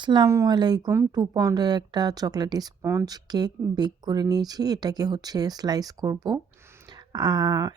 আসসালামু আলাইকুম। টু পাউন্ডের একটা চকলেট স্পঞ্জ কেক বেক করে নিয়েছি। এটাকে হচ্ছে স্লাইস করব।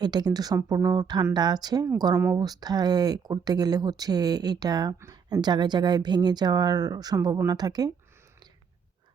এটা কিন্তু সম্পূর্ণ ঠান্ডা আছে। গরম অবস্থায় করতে গেলে হচ্ছে এটা জায়গায়, জায়গায় ভেঙে যাওয়ার সম্ভাবনা থাকে।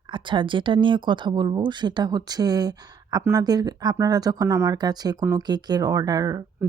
আচ্ছা যেটা নিয়ে কথা বলব সেটা হচ্ছে আপনাদের আপনারা যখন আমার কাছে কোনো কেকের অর্ডার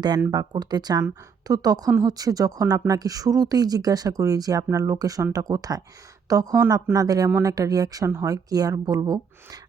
দেন বা করতে চান, তো তখন হচ্ছে যখন আপনাকে শুরুতেই জিজ্ঞাসা করি যে আপনার লোকেশনটা কোথায়? তখন আপনাদের এমন একটা রিয়াকশন হয় কি আর বলব।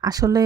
আসলে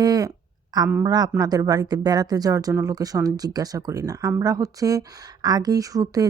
আমরা আপনাদের বাড়িতে বেড়াতে যাওয়ার জন্য লোকেশন জিজ্ঞাসা করি না। আমরা হচ্ছে আগেই শুরুতে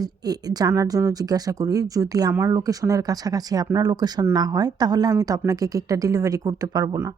জানার জন্য জিজ্ঞাসা করি যদি আমার লোকেশনের কাছাকাছি আপনার লোকেশন না হয় তাহলে আমি তো আপনাকে কেকটা ডেলিভারি করতে পারব না।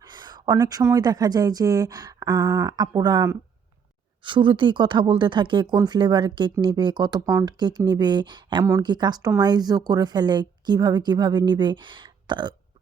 অনেক সময় দেখা যায় যে আপুরা শুরুতেই কথা বলতে থাকে কোন ফ্লেভারের কেক নেবে কত পাউন্ড কেক নেবে এমনকি কাস্টমাইজও করে ফেলে কীভাবে, কীভাবে নিবে।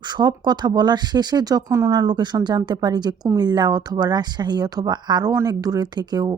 সব কথা বলার শেষে যখন ওনার লোকেশন জানতে পারি যে কুমিল্লা অথবা রাজশাহী অথবা আরও অনেক দূরে থেকেও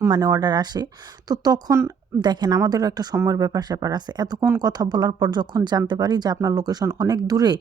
মানে অর্ডার আসে। তো তখন দেখেন আমাদেরও একটা সময়ের ব্যাপার-স্যাপার আছে। এতক্ষণ কথা বলার পর যখন জানতে পারি যে আপনার লোকেশন অনেক দূরে,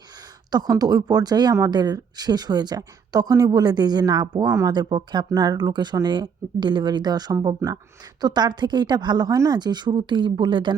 তখন তো ওই পর্যায়েই আমাদের শেষ হয়ে যায়। তখনই বলে দেই যে, "না আপু আমাদের পক্ষে আপনার লোকেশনে ডেলিভারি দেওয়া সম্ভব না।" তো তার থেকে এটা ভালো হয় না যে শুরুতেই বলে দেন।